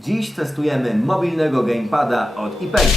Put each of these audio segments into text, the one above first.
Dziś testujemy mobilnego gamepada od IPEG.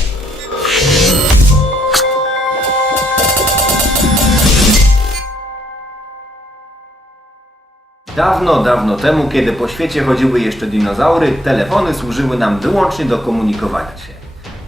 Dawno, dawno temu, kiedy po świecie chodziły jeszcze dinozaury, telefony służyły nam wyłącznie do komunikowania się.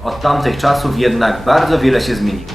Od tamtych czasów jednak bardzo wiele się zmieniło.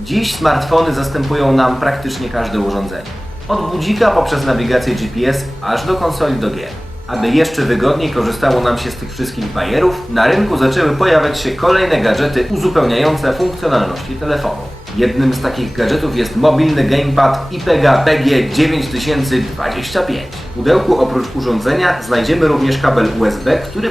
Dziś smartfony zastępują nam praktycznie każde urządzenie. Od budzika poprzez nawigację GPS aż do konsoli do gier. Aby jeszcze wygodniej korzystało nam się z tych wszystkich bajerów, na rynku zaczęły pojawiać się kolejne gadżety uzupełniające funkcjonalności telefonu. Jednym z takich gadżetów jest mobilny gamepad IPEGA PG 9025. W pudełku oprócz urządzenia znajdziemy również kabel USB, który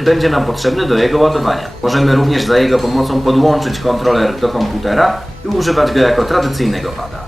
będzie nam potrzebny do jego ładowania. Możemy również za jego pomocą podłączyć kontroler do komputera i używać go jako tradycyjnego pada.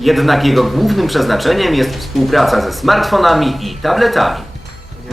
Jednak jego głównym przeznaczeniem jest współpraca ze smartfonami i tabletami.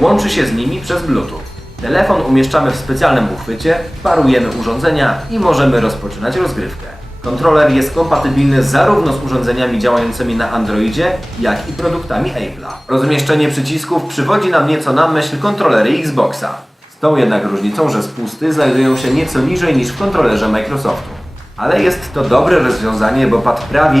Łączy się z nimi przez Bluetooth. Telefon umieszczamy w specjalnym uchwycie, parujemy urządzenia i możemy rozpoczynać rozgrywkę. Kontroler jest kompatybilny zarówno z urządzeniami działającymi na Androidzie, jak i produktami Apple'a. Rozmieszczenie przycisków przywodzi nam nieco na myśl kontrolery Xboxa. Z tą jednak różnicą, że spusty znajdują się nieco niżej niż w kontrolerze Microsoftu. Ale jest to dobre rozwiązanie, bo pad prawie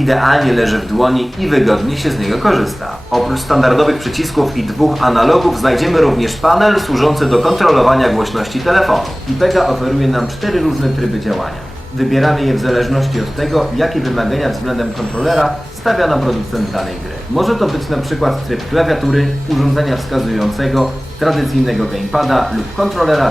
idealnie leży w dłoni i wygodnie się z niego korzysta. Oprócz standardowych przycisków i dwóch analogów znajdziemy również panel służący do kontrolowania głośności telefonu. IPEGA oferuje nam cztery różne tryby działania. Wybieramy je w zależności od tego, jakie wymagania względem kontrolera stawia nam producent danej gry. Może to być na przykład tryb klawiatury, urządzenia wskazującego, tradycyjnego gamepada lub kontrolera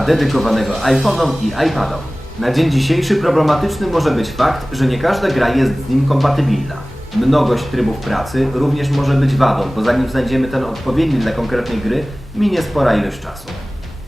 dedykowanego iPhone'om i iPadom. Na dzień dzisiejszy problematyczny może być fakt, że nie każda gra jest z nim kompatybilna. Mnogość trybów pracy również może być wadą, bo zanim znajdziemy ten odpowiedni dla konkretnej gry, minie spora ilość czasu.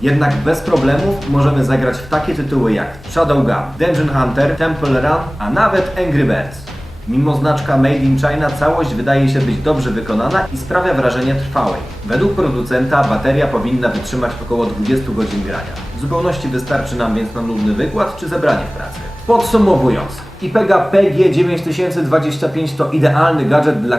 Jednak bez problemów możemy zagrać w takie tytuły jak Shadowgun, Dungeon Hunter, Temple Run, a nawet Angry Birds. Mimo znaczka Made in China całość wydaje się być dobrze wykonana i sprawia wrażenie trwałej. Według producenta bateria powinna wytrzymać około 20 godzin grania. W zupełności wystarczy nam więc na nudny wykład czy zebranie w pracy. Podsumowując, IPEGA PG 9025 to idealny gadżet dla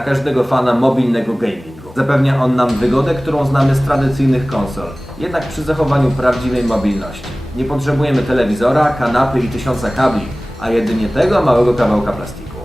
każdego fana mobilnego gamingu. Zapewnia on nam wygodę, którą znamy z tradycyjnych konsol, jednak przy zachowaniu prawdziwej mobilności. Nie potrzebujemy telewizora, kanapy i tysiąca kabli, a jedynie tego małego kawałka plastiku.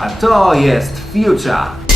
A to jest Future!